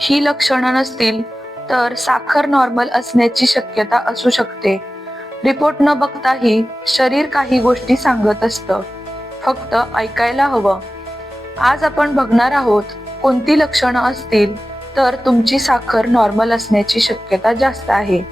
ही लक्षणं नसतील तर साखर नॉर्मल असण्याची शक्यता असू शकते. रिपोर्ट न बघताही शरीर काही गोष्टी सांगत असतं. फक्त ऐकायला हवं. आज आपण बघणार आहोत कोणती लक्षणं असतील तर तुमची साखर नॉर्मल असण्याची शक्यता जास्त आहे.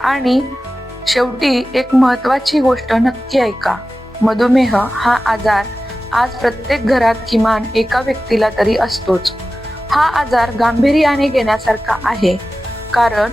आणि शेवटी एक महत्वाची गोष्ट नक्की ऐका. मधुमेह हा आजार आज प्रत्येक घरात किमान एका व्यक्तीला तरी असतोच. हा आजार गांभीर्याने घेण्यासारखा आहे. कारण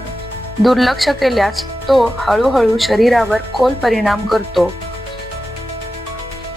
दुर्लक्ष केल्यास तो हळूहळू शरीरावर खोल परिणाम करतो.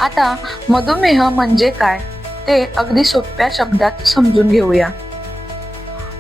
आता मधुमेह म्हणजे काय? ते अगदी सोप्या शब्दात समजून घेऊया.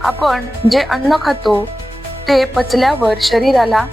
आपण जे अन्न खातो ते पचल्यावर शरीराला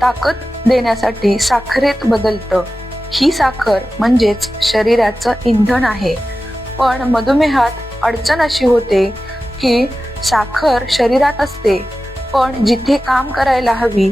ताकद देण्यासाठी साखरेत बदलतं. ही साखर म्हणजेच शरीराचं इंधन आहे. पण मधुमेहात अडचण अशी होते की साखर शरीरात असते पण जिथे काम करायला हवी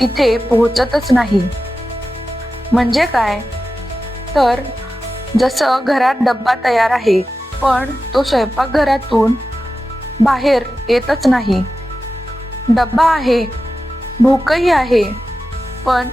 तिथे पोहोचतच नाही. म्हणजे काय? तर जसं घरात डब्बा तयार आहे पण तो स्वयंपाकघरातून बाहेर येतच नाही. डब्बा आहे भूकही आहे पण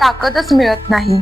ताकदच मिळत नाही.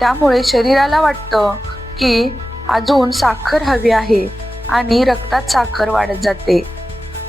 त्यामुळे शरीराला वाटतं की अजून साखर हवी आहे. आणि रक्तात साखर वाढत जाते.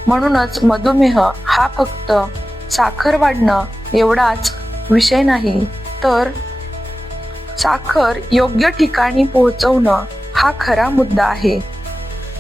म्हणूनच मधुमेह हा फक्त साखर वाढणं एवढाच विषय नाही तर साखर योग्य ठिकाणी पोहोचवणं हा खरा मुद्दा आहे.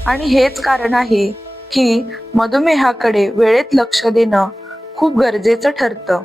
आणि हेच कारण आहे की मधुमेहाकडे वेळेत लक्ष देणं खूप गरजेचं ठरतं.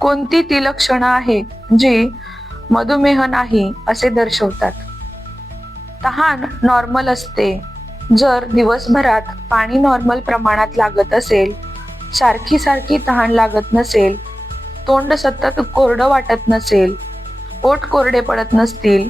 कोणती ती लक्षणं आहेत जी मधुमेह नाही असे दर्शवतात. तहान नॉर्मल असते. जर दिवसभरात पाणी नॉर्मल प्रमाणात लागत असेल सारखी सारखी तहान लागत नसेल तोंड सतत कोरडं वाटत नसेल ओठ कोरडे पडत नसतील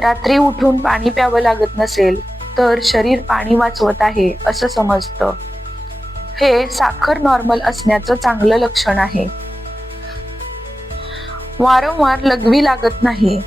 रात्री उठून पाणी प्यावं लागत नसेल तर शरीर पाणी वाचवत आहे असं समजतं. हे साखर नॉर्मल असण्याचं चांगलं लक्षण आहे. वारंवार लघवी लागत नाही.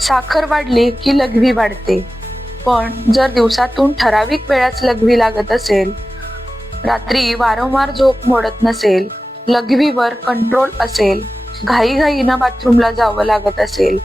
साखर वाढली की लघवी वाढते. पण जर दिवसातून ठराविक वेळाच लघवी लागत असेल रात्री वारंवार झोप मोडत नसेल लघवीवर कंट्रोल असेल घाईघाईनं बाथरूमला जावं लागत असेल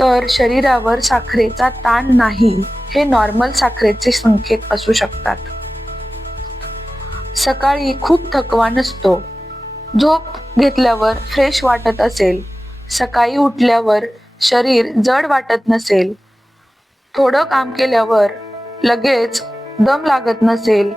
तर शरीरावर साखरेचा ताण नाही हे नॉर्मल साखरेचे संकेत असू शकतात. सकाळी खूप थकवा नसतो. झोप घेतल्यावर फ्रेश वाटत असेल. सकाळी उठल्यावर शरीर जड वाटत नसेल. थोडं काम केल्यावर लगेच दम लागत नसेल.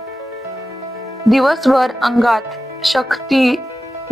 दिवसभर अंगात शक्ती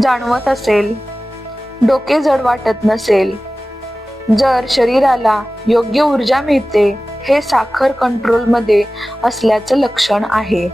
जाणवत असेल. डोके जड वाटत नसेल. जर शरीराला योग्य ऊर्जा मिळते हे साखर कंट्रोलमध्ये असल्याचं लक्षण आहे.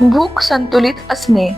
भूक संतुलित असणे.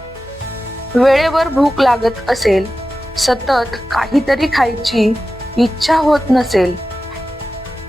वेळेवर भूक लागत असेल सतत काहीतरी खायची इच्छा होत नसेल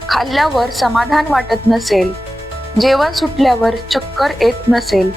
खाल्ल्यावर समाधान वाटत नसेल जेवण सुटल्यावर चक्कर येत नसेल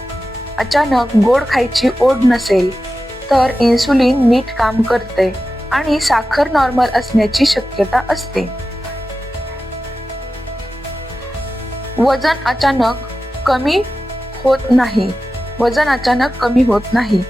अचानक गोड खायची ओढ नसेल तर इन्सुलिन नीट काम करते आणि साखर नॉर्मल असण्याची शक्यता असते. वजन अचानक कमी होत नाही. वजन अचानक कमी होत नाही.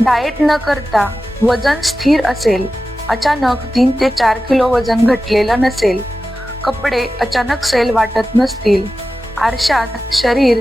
डाएट न करता वजन स्थिर असेल अचानक तीन ते चार किलो वजन घटलेलं नसेल. कपडे अचानक सेल वाटत नसतील. आरशात शरीर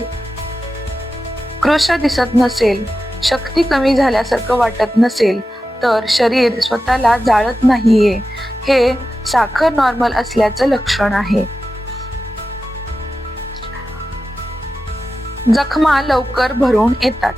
कृश दिसत नसेल शक्ती कमी झाल्यासारखं वाटत नसेल तर शरीर स्वतःला जाळत नाहीये. हे साखर नॉर्मल असल्याचं लक्षण आहे. जखमा लवकर भरून येतात.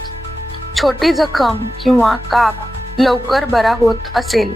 छोटी जखम किंवा काप लवकर बरा होत असेल.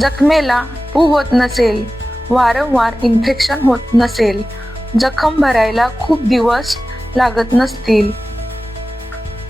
जखमेला पू होत नसेल वारंवार इन्फेक्शन होत नसेल जखम भरायला खूप दिवस लागत नसतील.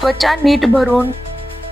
त्वचा नीट भरून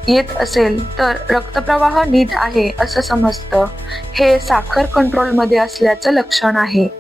येत असेल तर रक्तप्रवाह नीट आहे असं समजतं. हे साखर कंट्रोलमध्ये असल्याचं लक्षण आहे.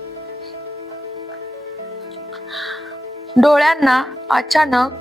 डोळ्यांना अचानक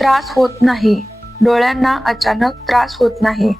त्रास होत नाही. डोळ्यांना अचानक त्रास होत नाही.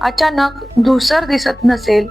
अचानक धुसर दिसत नसेल.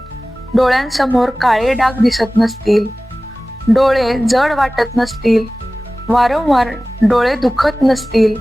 डोळ्यांसमोर काळे डाग दिसत नसतील. डोळे जड वाटत नसतील. वारंवार डोळे दुखत नसतील.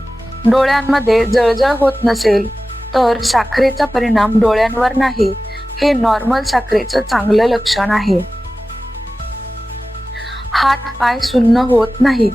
डोळ्यांमध्ये जळजळ होत नसेल. तर साखरेचा परिणाम डोळ्यांवर नाही. हे नॉर्मल साखरेचं चांगलं लक्षण आहे. हात पाय सुन्न होत नाहीत.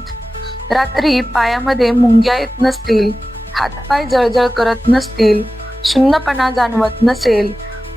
रात्री पायामध्ये मुंग्या येत नसतील हातपाय जळजळ करत नसतील शून्यपणा जाणवत नसेल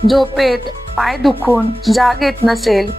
झोपेत पाय दुखून जाग येत नसेल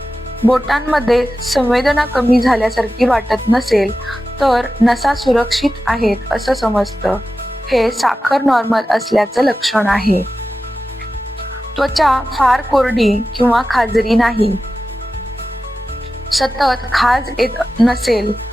बोटांमध्ये संवेदना कमी झाल्यासारखी वाटत नसेल तर नसा सुरक्षित आहेत असं समजतं. हे साखर नॉर्मल असल्याचं लक्षण आहे. त्वचा फार कोरडी किंवा खाजरी नाही. सतत खाज येत नसेल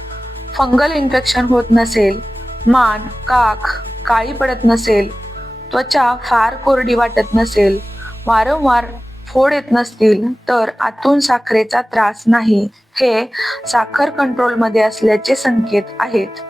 फंगल इन्फेक्शन होत नसेल मान काख काळी पडत नसेल त्वचा फार कोरडी वाटत नसेल वारंवार फोड येत नसतील तर आतून साखरेचा त्रास नाही हे साखर कंट्रोलमध्ये असल्याचे संकेत आहेत.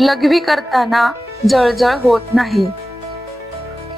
लघवी करताना जळजळ होत नाही.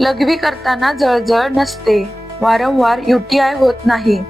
लघवी करताना जळजळ नसते वारंवार युटीआय होत नाही.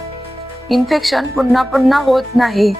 इन्फेक्शन पुन्हा पुन्हा होत नाही.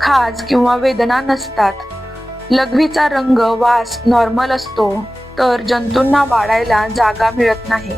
खाज किंवा वेदना नसतात. लघवीचा रंग वास नॉर्मल असतो तर जंतूंना वाढायला जागा मिळत नाही.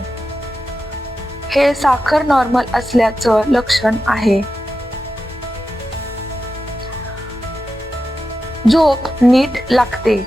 हे साखर नॉर्मल असल्याचं लक्षण आहे. झोप नीट लागते.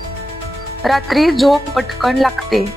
रात्री झोप पटकन लागते.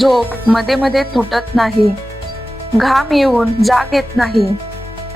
झोपमध्ये मध्ये तुटत नाही. घाम येऊन जाग येत नाही.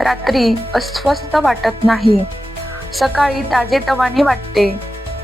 रात्री अस्वस्थ वाटत नाही. सकाळी ताजेतवाने वाटते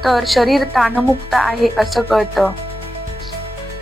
तर शरीर ताणमुक्त आहे असं कळतं.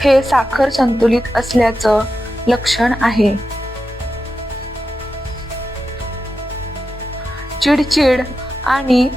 हे साखर संतुलित असल्याचं लक्षण आहे. चिडचिड आणि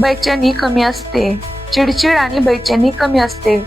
बैचनी कमी असते. चिडचिड आणि बैचनी कमी असते.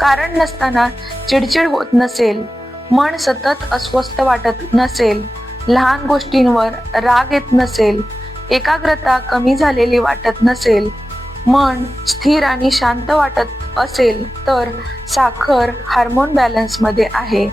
कारण नसताना चिडचिड होत नसेल मन सतत अस्वस्थ वाटत नसेल लहान गोष्टींवर राग येत नसेल एकाग्रता कमी झालेली वाटत नसेल मन स्थिर आणि शांत वाटत असेल तर साखर हार्मोन बॅलन्समध्ये आहे.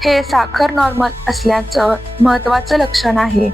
हे साखर नॉर्मल असल्याचं महत्वाचं लक्षण आहे.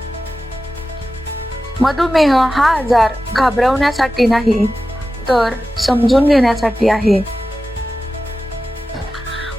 मधुमेह हा आजार घाबरवण्यासाठी नाही तर समजून घेण्यासाठी आहे.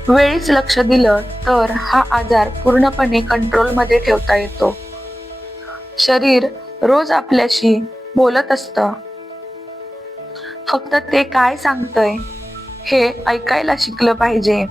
वेळीच लक्ष दिलं तर हा आजार पूर्णपणे कंट्रोलमध्ये ठेवता येतो. शरीर रोज आपल्याशी बोलत असतं. फक्त ते काय सांगतंय हे ऐकायला शिकलं पाहिजे.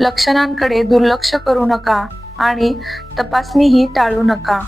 लक्षणांकडे दुर्लक्ष करू नका आणि तपासणीही टाळू नका.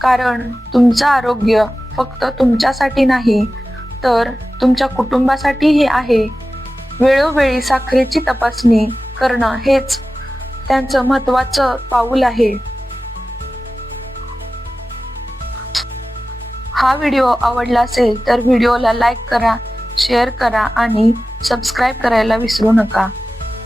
कारण तुमचं आरोग्य फक्त तुमच्यासाठी नाही तर तुमच्या कुटुंबासाठीही आहे. वेळोवेळी साखरेची तपासणी करणं हेच त्यांचं महत्वाचं पाऊल आहे. हा व्हिडिओ आवडला असेल तर व्हिडिओला लाईक करा शेअर करा आणि सबस्क्राईब करायला विसरू नका.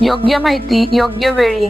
योग्य माहिती योग्य वेळी.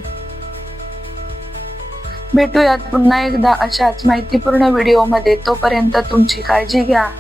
भेटूयात पुन्हा एकदा अशाच माहितीपूर्ण व्हिडिओमध्ये. तोपर्यंत तुमची काळजी घ्या.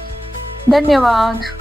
धन्यवाद.